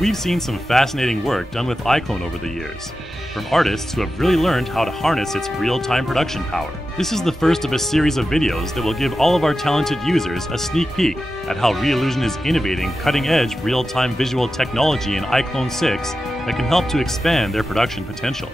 We've seen some fascinating work done with iClone over the years, from artists who have really learned how to harness its real-time production power. This is the first of a series of videos that will give all of our talented users a sneak peek at how Reallusion is innovating cutting-edge real-time visual technology in iClone 6 that can help to expand their production potential.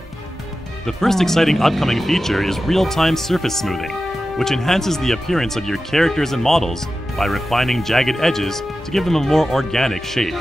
The first oh, exciting upcoming feature is real-time surface smoothing, which enhances the appearance of your characters and models by refining jagged edges to give them a more organic shape.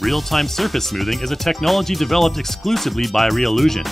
Real-time surface smoothing is a technology developed exclusively by Reallusion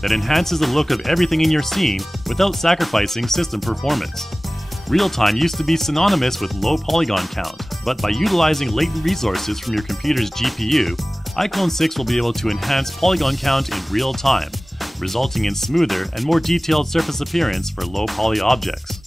that enhances the look of everything in your scene without sacrificing system performance. Real-time used to be synonymous with low polygon count, but by utilizing latent resources from your computer's GPU, iClone 6 will be able to enhance polygon count in real time, resulting in smoother and more detailed surface appearance for low poly objects.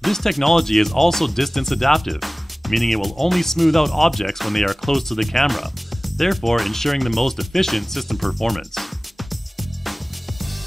This technology is also distance adaptive, meaning it will only smooth out objects when they are close to the camera, therefore ensuring the most efficient system performance.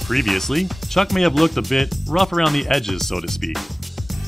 Previously, Chuck may have looked a bit rough around the edges, so to speak.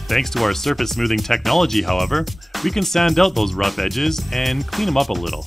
Thanks to our surface smoothing technology, however, we can sand out those rough edges and clean them up a little.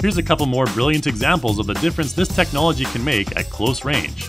Here's a couple more brilliant examples of the difference this technology can make at close range.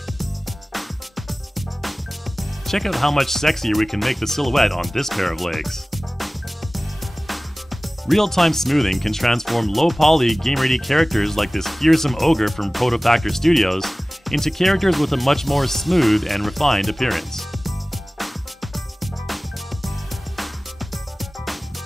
Check out how much sexier we can make the silhouette on this pair of legs. Real-time smoothing can transform low-poly, game-ready characters like this fearsome ogre from Protofactor Studios into characters with a much more smooth and refined appearance.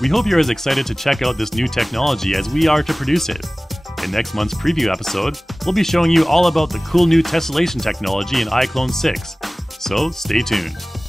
We hope you're as excited to check out this new technology as we are to produce it. In next month's preview episode, we'll be showing you all about the cool new tessellation technology in iClone 6, so stay tuned.